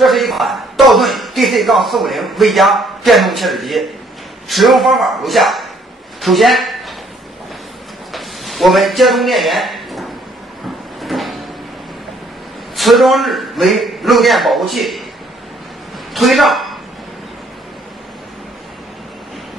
这是一款道顿 DC-450 V 加电动切纸机，使用方法如下：首先，我们接通电源，磁装置为漏电保护器，推上，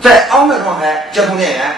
在 on 的状态接通电源，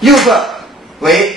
右侧为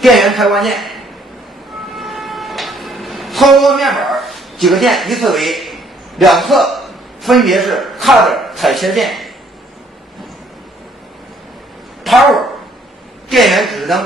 电源开关键，操作面板几个键依次为两侧分别是 Cut 彩切键，Power 电源指示灯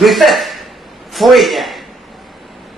，Reset 复位键。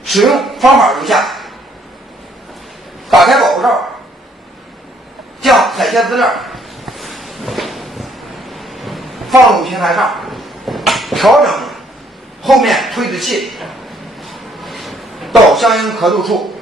使用方法如下：打开保护罩，将采切资料放入平台上，调整后面推子器到相应刻度处，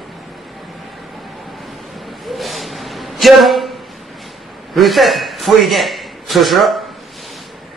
接通 Reset 复位键，此时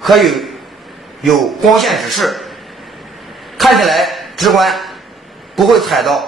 可以有光线指示，看起来直观，不会踩到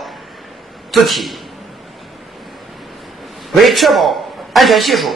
字体。为确保安全系数，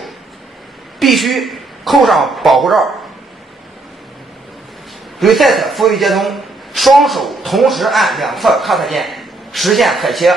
必须扣上保护罩。Reset 复位接通，双手同时按两侧 Cut 键，实现采切。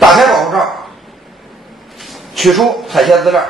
打开保护罩，取出采切资料，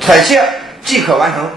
采切即可完成。